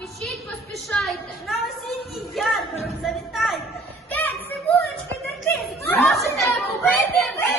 спішіть, поспішайте. На осінній ярмарок завітайте. Кекси, булочки, терки. Можете купити ви.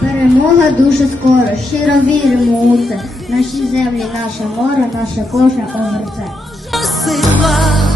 Перемога дуже скоро, щиро віримо у це. Наші землі, наше море, наше кожне озерце. сила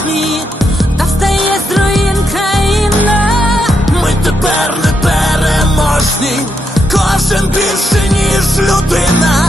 порожні, та встає з руїн країна. Ми тепер не переможні, кожен більше, ніж людина.